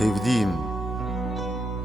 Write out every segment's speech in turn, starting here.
Sevdiğim,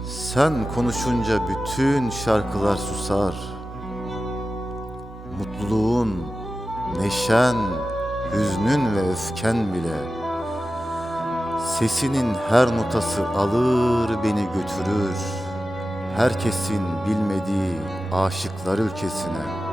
sen konuşunca bütün şarkılar susar. Mutluluğun, neşen, hüznün ve öfken bile Sesinin her notası alır beni götürür Herkesin bilmediği aşıklar ülkesine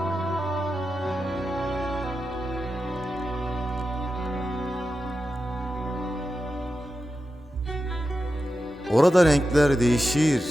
Orada renkler değişir,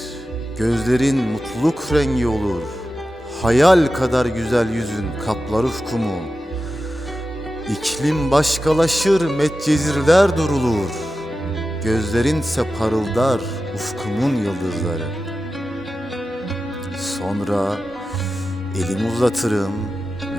gözlerin mutluluk rengi olur. Hayal kadar güzel yüzün kaplar ufkumu. İklim başkalaşır, metcezirler durulur. Gözlerinse parıldar ufkumun yıldızları. Sonra elimi uzatırım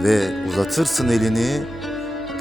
ve uzatırsın elini.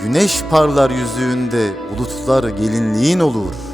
Güneş parlar yüzüğünde bulutlar gelinliğin olur.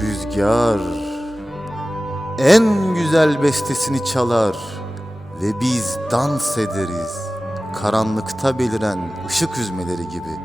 Rüzgar en güzel bestesini çalar ve biz dans ederiz karanlıkta beliren ışık üzmeleri gibi.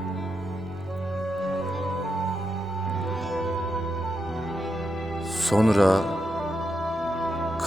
Sonra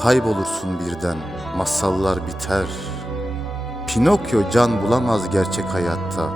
kaybolursun birden, masallar biter. Pinokyo can bulamaz gerçek hayatta.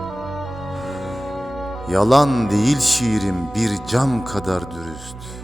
Yalan değil şiirim bir cam kadar dürüst.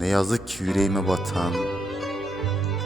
Ne yazık ki yüreğime batan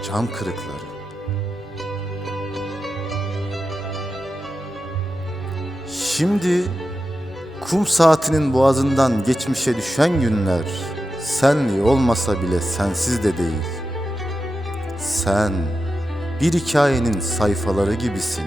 cam kırıkları. Şimdi kum saatinin boğazından geçmişe düşen günler senli olmasa bile sensiz de değil. Sen bir hikayenin sayfaları gibisin.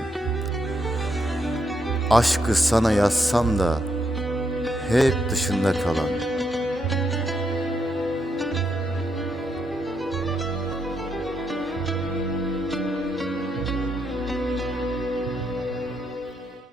Aşkı sana yazsam da hep dışında kalan